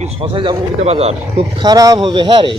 কি শশায় যাব বলতে বাজার? খুব খারাপ হবে হ্যাঁ রে।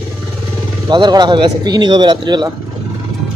বাজার করা হবে আজকে পিকনিক হবে রাত্রিবেলা।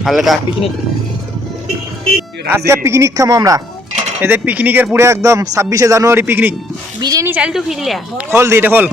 হালকা পিকনিক আজকে পিকনিক খাব আমরা। এই যে পিকনিকের পুরো একদম ছাব্বিশে জানুয়ারি পিকনিক বিরিয়ানি চাল তো ফিরলিয়া খোল দি এটা খোল।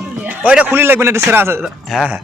ওইটা খুলি লাগবে না এটা সেরা আছে। হ্যাঁ হ্যাঁ।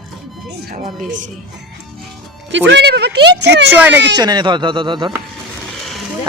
কিছু বাবা কিচ্ছু হয় না কিচ্ছু হয় না ধর ধর ধর ধর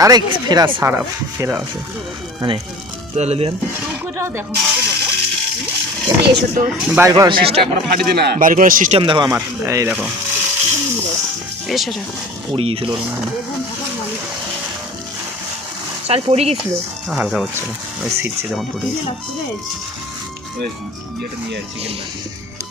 আরে ফেরা সারা ফেরা আছে। মানে তাহলে দিন এসো তো। বাইর করার সিস্টেম আমরা ফাটি দি না। বাইর করার সিস্টেম দেখো আমার। এই দেখো। এসো। গিয়েছিল ওর। চাল পড়ে গেছিল হালকা হচ্ছিল ওই সিটছে যখন পড়ে গেছিল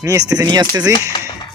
নিয়ে আসতেছি নিয়ে আসতেছি।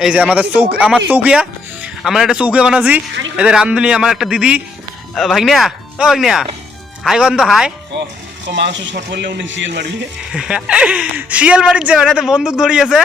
এই যে আমাদের চৌক আমার চৌকিয়া। আমার একটা চৌকিয়া বানাছি। এদের রান্ধুনি আমার একটা দিদি। ভাগ্নিয়া? ও ভাগ্নিয়া। হাই গন্ধ হাই। মাংস শর্ট পড়লে উনি শিয়াল মারবি? শিয়াল মারির যাবে না তো বন্দুক ধরিয়েছে।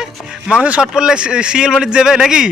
মাংস শট পড়লে শিয়াল মারির যাবে নাকি?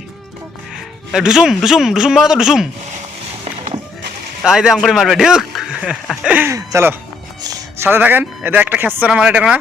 ঢুসুম ঢুসুম ঢুসুম মারো তো ঢুসুম তাই দিয়ে করে মারবে ঢুক। চলো সাথে থাকেন। এদের একটা খেসছো না মারে টাকা না?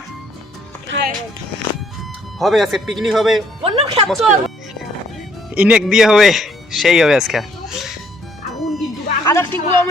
হবে আজকে পিকনিক হবে। ইনেক দিয়ে হবে সেই হবে আজকে।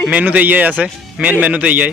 মেনুতে ইয়ে আছে মেন মেনুতে ইয়ে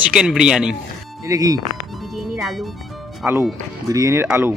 চিকেন বিরিয়ানি। এটা কি? বিরিয়ানির আলু। আলু বিরিয়ানির আলু।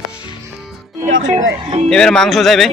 এবার মাংস যাবে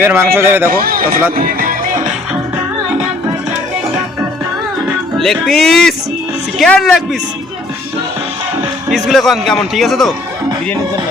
এবার মাংস যাবে দেখো তসলাত leg piece chicken leg piece পিসগুলো কেমন? ঠিক আছে তো? বিরিয়ানির জন্য।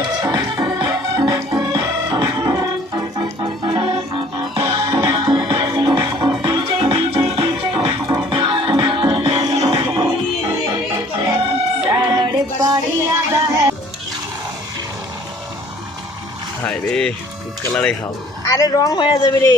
হাই রে ফুড কালারে খাও। আরে রং হয়ে যাবে রে।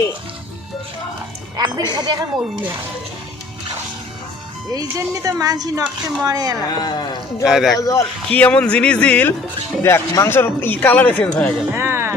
একদিন খাতে এখন মরবো না। এই জন্য তো মানসি নকশে মরে এলাম। দেখ কি এমন জিনিস দিল? দেখ মাংসের ই কালারে চেঞ্জ হয়ে গেল। হ্যাঁ।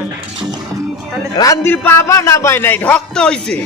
রান্দির পাবা না পাই নাই ঢক্ত হইছে।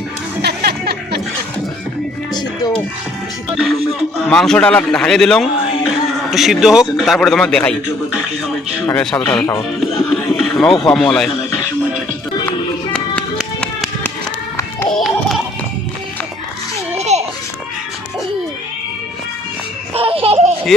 মাংস ডালা ঢাকে দিলাম একটু সিদ্ধ হোক তারপরে তোমাকে দেখাই। আগে সাথে সাথে খাব। তোমাকেও খাওয়া মলায়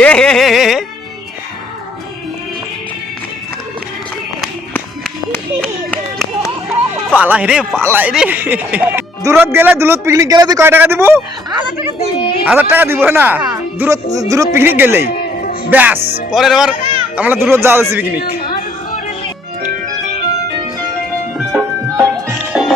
এ হে হে হে হে। পালাই রে পালাই রে। দূরত গেলে দূরত পিকনিক গেলে তুই কয় টাকা দিব? হাজার টাকা দিব। না দূরত দূরত পিকনিক গেলেই। ব্যাস পরের বার আমরা দূরত যাওয়া হচ্ছে পিকনিক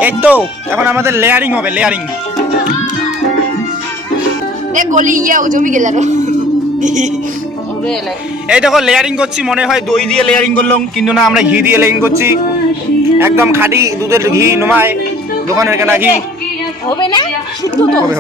এই তো এখন আমাদের লেয়ারিং হবে লেয়ারিং এই দেখো লেয়ারিং করছি মনে হয় দই দিয়ে লেয়ারিং করলাম কিন্তু না আমরা ঘি দিয়ে লেয়ারিং করছি। একদম খাঁটি দুধের ঘি নোমায় দোকানের কেনা ঘি। হবে না? হবে।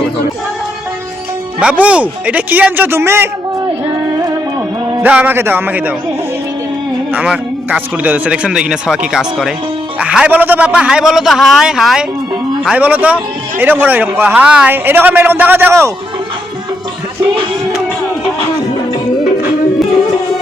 বাবু এটা কি আনছো তুমি? দাও আমাকে দাও আমাকে দাও। আমার কাজ করে দাও দেখছেন তো এখানে সবাই কি কাজ করে। হাই বলো তো বাবা হাই বলো তো হাই হাই হাই বলো তো। এরকম করো এরকম করো হাই এরকম এরকম দেখো দেখো।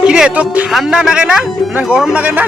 কি রে তো ঠান্ডা লাগে না? না গরম লাগে না?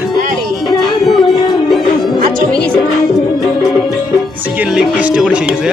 চিকেন লেগ পিসটা করে সেই গেছে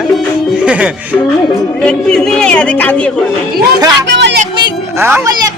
লেগ পিস নিয়ে কাঁদিয়ে করবে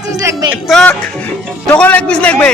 পিস? বল লেগ পিস লাগবে তোক লেগ পিস লাগবে।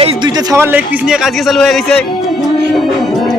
এই দুইটা ছাওয়ার লেগ পিস নিয়ে কাজকে চালু হয়ে গেছে।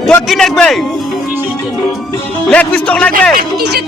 তো কি লাগবে? লেগ পিস তোকে লাগবে? কিসের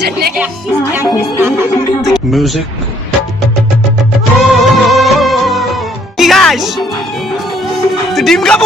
কি গাছ? তুই ডিম খাব?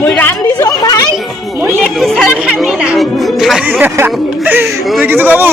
মুই রান্দিছ ভাই। তুই কিছু খাব মু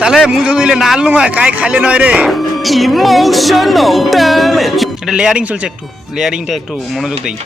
তাহলে মুই যদি না আনলুম হয় কাই খাইলে নয় রে? Emotional damage. এটা লেয়ারিং চলছে একটু। লেয়ারিংটা একটু মনোযোগ দেই।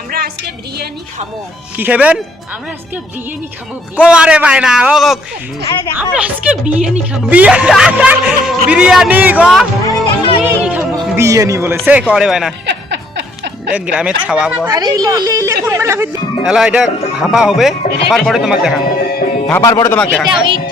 আমরা আজকে বিরিয়ানি খাব। কি খাবেন আমরা আজকে বিরিয়ানি খাব। কো আরে ভাই না ও আমরা আজকে বিরিয়ানি খাব। বিরিয়ানি? গো বিরিয়ানি খাব বিরিয়ানি বলে। সে করে ভাই না। এ গ্রামের ছাওয়া এলা এটা ভাপা হবে। ভাপার পরে তোমাকে দেখান ভাপার পরে তোমাকে দেখা এটাও ইট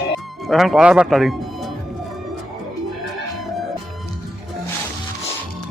এখন কলার দিই।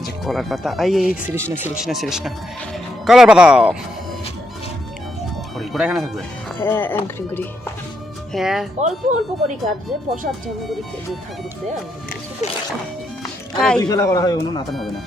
যে কলার পাতা। আই এই সিরিস না সিরিস না সিরিস না কলার পাতা। কোটা এখানে থাকবে? হ্যাঁ করি। হ্যাঁ। অল্প অল্প করে যেমন করে। খেয়ে ঠাকুরতে করা হয় নাতান হবে না।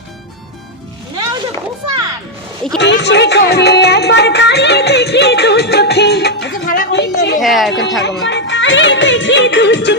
হ্যাঁ এখন থাকো মা।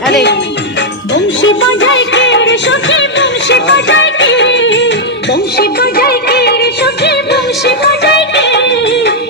আরে। বংশী বাজায় কে রে সখী বংশী বাজায় কে বংশী বাজায় কে রে সখী বংশী বাজায় কে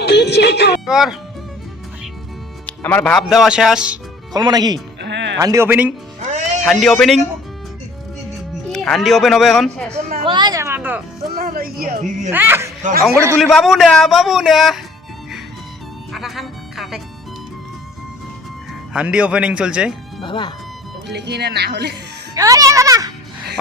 পিছে কর। আমার ভাব দেওয়া শেষ। খুলবো নাকি? Handi opening handi opening handi open হবে এখন। অঙ্গড়ি তুলি বাবু না বাবু না। হান্ডি ওপেনিং চলছে।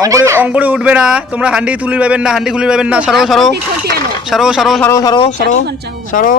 অঙ্কুরে অঙ্কুরে উঠবে না। তোমরা হান্ডি তুলি পাবেন না হান্ডি খুলি পাবেন না। সরো সরো। সরো সরো সরো সরো সরো সরো।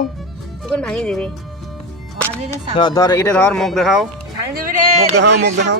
ধর এটা ধর মুখ দেখাও। মুখ দেখাও মুখ দেখাও।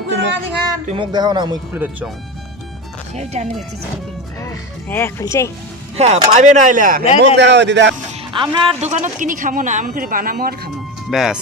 তুই মুখ দেখাও না মুখ খুলে দিচ্ছ হ্যাঁ, হ্যাঁ, আমরা দোকানত কিনি খামো না আমি করে বানামো আর খামো।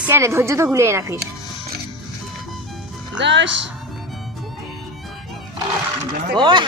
কেন ধৈর্য তো ভুলে রাখিস। দশ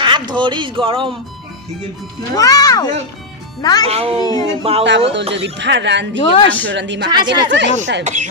হাত ধরিস গরম।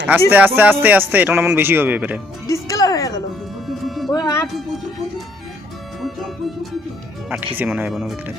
আস্তে আস্তে আস্তে আস্তে এটা মন বেশি হবে এবারে। ডিসকালার হয়ে গেল। আটকিছে মনে হয় বনের ভিতরে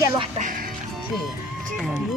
গেল হাতটা বাকি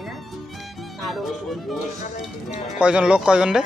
না হয় কয়জন লোক কয়জন রে?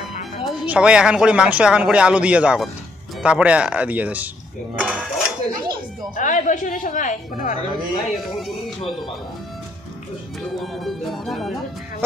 সবাই এখন করে মাংস এখন করে আলু দিয়ে যাওয়া করতে। তারপরে দিয়ে যাস। ওই বসে রে সবাই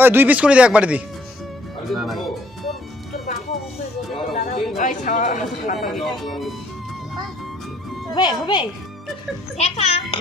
ওই দুই পিস করে দে একবারে দি।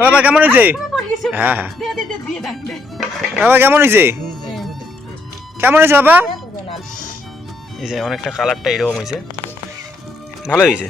বাবা কেমন হয়েছে? হ্যাঁ হ্যাঁ। বাবা কেমন হয়েছে? কেমন হয়েছে বাবা? এই যে অনেকটা কালারটা এরকম হয়েছে। ভালো হয়েছে?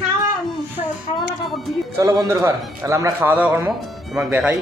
চলো বন্ধুর ঘর তাহলে আমরা খাওয়া দাওয়া করব। তোমাকে দেখাই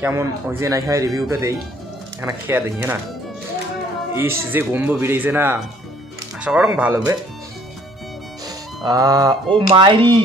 কেমন হয়েছে না হয় রিভিউটা দেই। এখানে খেয়ে দেখি হ্যাঁ না? ইস যে গন্ধ বেরিয়েছে না। আশা করুন ভালো হবে ও মাইরি।